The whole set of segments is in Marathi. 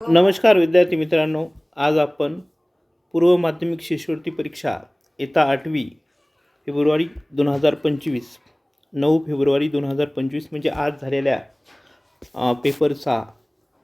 नमस्कार विद्यार्थी मित्रांनो आज आपण पूर्व माध्यमिक शिष्यवृत्ती परीक्षा येता आठवी फेब्रुवारी दोन हजार पंचवीस नऊ फेब्रुवारी दोन हजार पंचवीस म्हणजे आज झालेल्या पेपरचा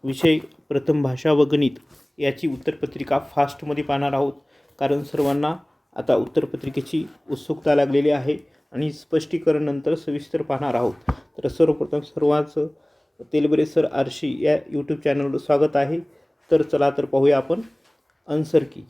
विषय प्रथम भाषा व गणित याची उत्तरपत्रिका फास्टमध्ये पाहणार आहोत. कारण सर्वांना आता उत्तरपत्रिकेची उत्सुकता लागलेली आहे आणि स्पष्टीकरण नंतर सविस्तर पाहणार आहोत. तर सर्वप्रथम सर्वांचं तेलबरे सर आरशी या यूट्यूब चॅनलवर स्वागत आहे. तर चला तर पाहूया आपण आन्सर की.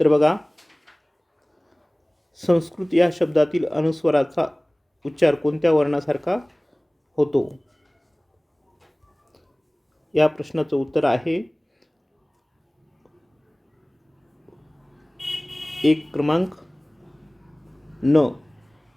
तर बघा संस्कृत या शब्दातील अनुस्वराचा उच्चार कोणत्या वर्णासारखा होतो? या प्रश्नाचं उत्तर आहे. एक क्रमांक न.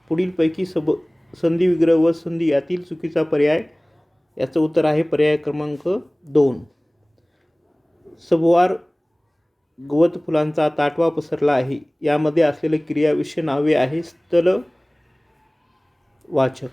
पुढीलपैकी सब संधी विग्रह व संधी यातील चुकीचा पर्याय याचं उत्तर आहे पर्याय क्रमांक दोन. सबवार गवत फुलांचा ताटवा पसरला आहे. यामध्ये असलेले क्रियाविषय नावे आहे स्थल वाचक.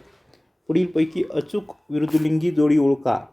पुढीलपैकी अचूक विरुद्धलिंगी जोडी ओळखा.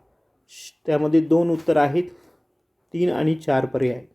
त्यामध्ये दोन उत्तर आहेत तीन आणि चार पर्याय.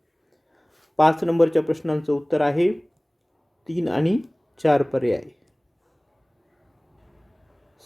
पाच नंबरच्या प्रश्नांचं उत्तर आहे तीन आणि चार पर्याय.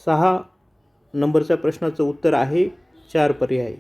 सहा नंबरच्या प्रश्नाचं उत्तर आहे चार पर्याय.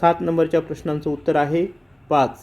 सात नंबरच्या प्रश्नांचं उत्तर आहे पाच.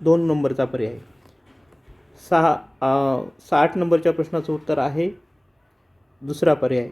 दोन नंबरचा पर्याय. सहा साठ नंबरच्या प्रश्नाचं उत्तर आहे दुसरा पर्याय.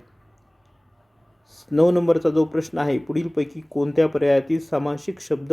नऊ नंबरचा जो प्रश्न आहे पुढीलपैकी कोणत्या पर्यायातील सामासिक शब्द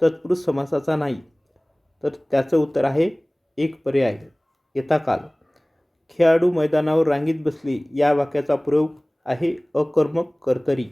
तत्पुरुष समासाचा नाही? तर त्याचं उत्तर आहे एक पर्याय येता काल. खेळाडू मैदानावर रांगीत बसले या वाक्याचा प्रयोग आहे अकर्मक कर्तरी.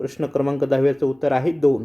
प्रश्न क्रमांक दहाव्याचं उत्तर आहे दोन.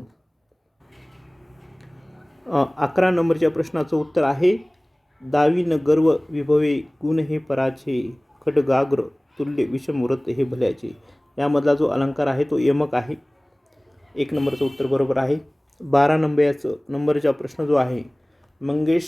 अकरा नंबरच्या प्रश्नाचं उत्तर आहे दावीन गर्व विभवे गुण हे पराचे खडगाग्र तुल्य विषमव्रत हे भल्याचे. यामधला जो अलंकार आहे तो यमक आहे. एक नंबरचं उत्तर बरोबर आहे. बारा नंबरचं नंबरचा प्रश्न जो आहे मंगेश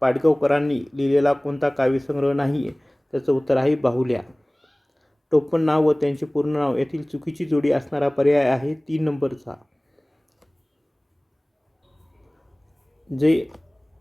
पाडगावकरांनी लिहिलेला कोणता काव्यसंग्रह नाही आहे त्याचं उत्तर आहे बाहुल्या. टोपण नाव व त्यांचे पूर्ण नाव यातील चुकीची जोडी असणारा पर्याय आहे तीन नंबरचा. जे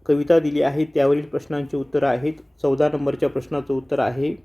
कविता दिली आहे त्यावरील प्रश्नांची उत्तरं आहेत. चौदा नंबरच्या प्रश्नाचं उत्तर आहे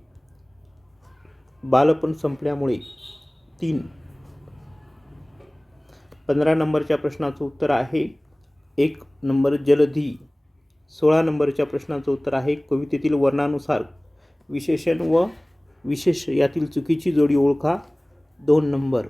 बालपण संपल्यामुळे. तीन. पंधरा नंबरच्या प्रश्नाचं उत्तर आहे एक नंबर जलधी. सोळा नंबरच्या प्रश्नाचं उत्तर आहे. कवितेतील वर्णानुसार विशेषण व विशेष यातील चुकीची जोडी ओळखा. दोन नंबर.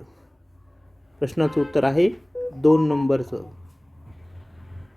प्रश्नाचं उत्तर आहे. दोन नंबरचं.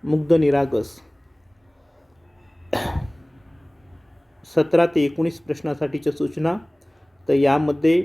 मुग्ध निरागस. सतरा ते एकोणीस प्रश्नासाठीच्या सूचना. तर यामध्ये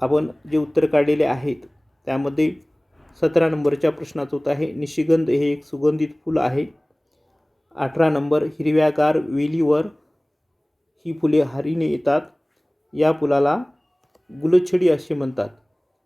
आपण जे उत्तर काढलेले आहेत त्यामध्ये सतरा नंबरच्या प्रश्नाचं उत्तर आहे. निशिगंध हे एक सुगंधित फूल आहे. अठरा नंबर हिरव्यागार वेलीवर ही फुले हारीने येतात. या फुलाला गुलछडी असे म्हणतात.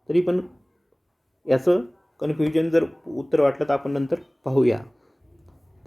तरी पण याचं कन्फ्युजन जर उत्तर वाटलं तर आपण नंतर पाहूया.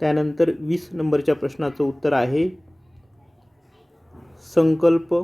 त्यानंतर वीस नंबरच्या प्रश्नाचं उत्तर आहे. संकल्प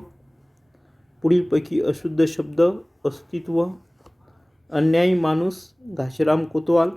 पुढीलपैकी अशुद्ध शब्द अस्तित्व अन्यायी माणूस घाशीराम कोतवाल.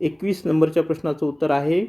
एकवीस नंबरच्या प्रश्नाचं उत्तर आहे.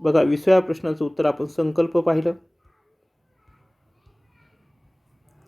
बघा विसव्या प्रश्नाचं उत्तर आपण संकल्प पाहिलं.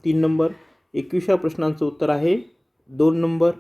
तीन नंबर एकविसव्या प्रश्नाचं उत्तर आहे. दोन नंबर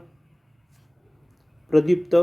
प्रदीप्त.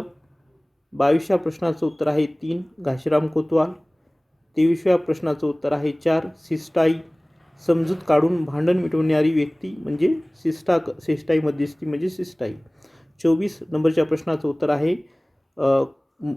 बावीसव्या प्रश्नाचं उत्तर आहे तीन घाशीराम कोतवाल. तेवीसव्या प्रश्नाचं उत्तर आहे चार सिस्टाई. समजूत काढून भांडण मिटवणारी व्यक्ती म्हणजे सिस्टा शिष्टाई मध्यस्थी म्हणजे शिष्टाई चोवीस नंबरच्या प्रश्नाचं उत्तर आहे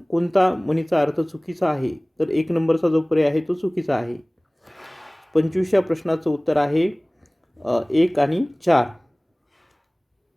कोणता म्हणीचा अर्थ चुकीचा आहे? तर एक नंबरचा जो पर्याय आहे तो चुकीचा आहे. पंचवीसच्या प्रश्नाचं उत्तर आहे एक आणि चार.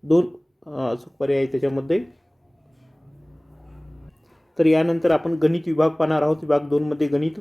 दोन अचूक पर्याय आहे त्याच्यामध्ये. तर यानंतर आपण गणित विभाग पाहणार आहोत. विभाग दोनमध्ये गणित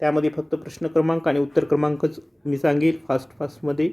त्यामध्ये फक्त प्रश्न क्रमांक आणि उत्तर क्रमांकच मी सांगेल. फास्ट फास्टमध्ये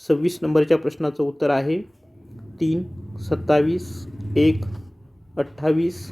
सव्वीस नंबरच्या प्रश्नाचं उत्तर आहे. तीन सत्तावीस एक अठ्ठावीस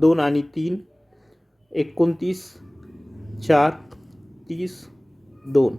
दोन आणि तीन एकोणतीस चार तीस दोन.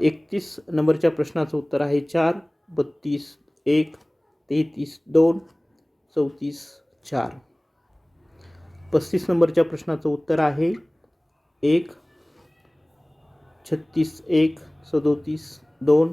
एकतीस नंबरच्या प्रश्नाचं उत्तर आहे. चार बत्तीस एक तेहतीस दोन चौतीस चार. पस्तीस नंबरच्या प्रश्नाचं उत्तर आहे. एक छत्तीस एक सदोतीस दोन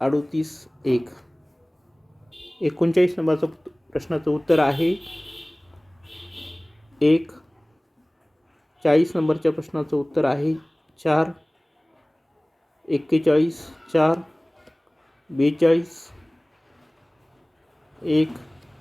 अडोतीस एक. एकोणचाळीस नंबरचं प्रश्नाचं उत्तर आहे. एक चाळीस नंबरच्या प्रश्नाचं उत्तर आहे. चार एक्केचाळीस चार बेचाळीस एक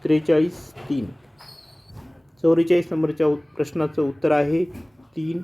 त्रेचाळीस तीन. चौवेचाळीस नंबरच्या उत् प्रश्नाचं उत्तर आहे. तीन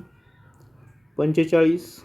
पंचेचाळीस.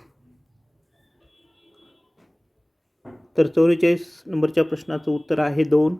तर चौवेचाळीस नंबरच्या प्रश्नाचं उत्तर आहे दोन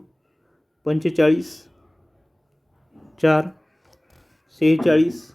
पंचेचाळीस. चार सेहेचाळीस.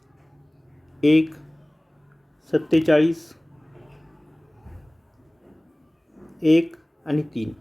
एक सत्तेचाळीस. एक आणि तीन.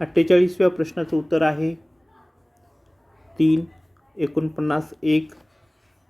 अठ्ठेचाळीसव्या प्रश्नाचं उत्तर आहे. तीन एकोणपन्नास एक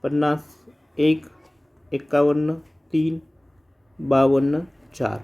पन्नास एक एक्कावन्न तीन बावन्न चार.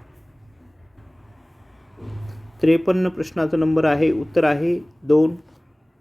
त्रेपन्न प्रश्नाचा नंबर आहे उत्तर आहे दोन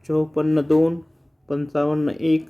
चौपन्न दोन पंचावन्न एक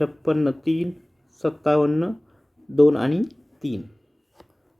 छप्पन्न तीन सत्तावन्न दोन आणि तीन.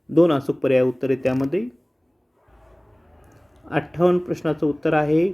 दोन अचूक पर्याय उत्तर आहे त्यामध्ये. अठ्ठावन्न प्रश्नाचं उत्तर आहे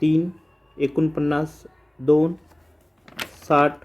तीन एकोणपन्नास दोन साठ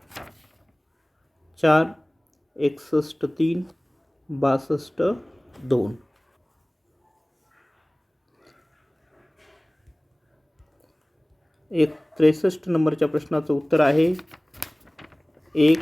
चार एकसष्ट तीन बासष्ट दोन. एक त्रेसष्ट नंबरच्या प्रश्नाचं उत्तर आहे. एक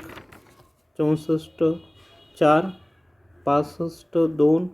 चौसष्ट चार पासष्ट दोन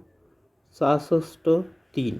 सहासष्ट तीन.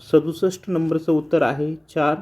सदुसष्ट नंबरचं उत्तर आहे. चार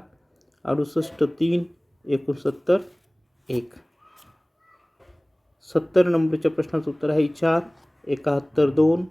अडुसष्ट तीन एकोणसत्तर एक. सत्तर नंबरच्या प्रश्नाचं उत्तर आहे चार एकाहत्तर दोन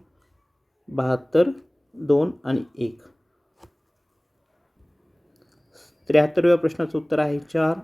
बहात्तर दोन आणि एक. त्र्याहत्तरव्या प्रश्नाचं उत्तर आहे चार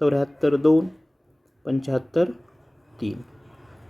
चौऱ्याहत्तर दोन पंच्याहत्तर तीन.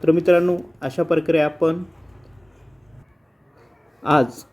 तर मित्रांनो अशा प्रकारे आपण आज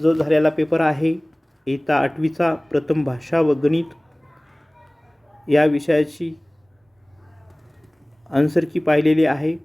जो झालेला पेपर आहे इयत्ता आठवीचा प्रथम भाषा व गणित या विषयाची आन्सर की पाहिलेली आहे.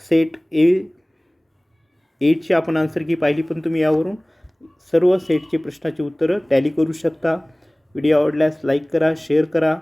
सेट ए एटची आपण आन्सर की पाहिली पण तुम्ही यावरून. सर्व सेटचे प्रश्नाची उत्तरं टॅली करू शकता. व्हिडिओ आवडल्यास लाईक करा शेअर करा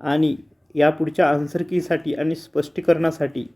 आणि या पुढच्या आन्सर कीसाठी आणि स्पष्टीकरणासाठी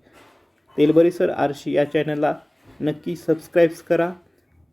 तेलबरे सर आरशी या चॅनलला नक्की सबस्क्राईब्स करा.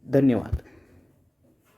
धन्यवाद.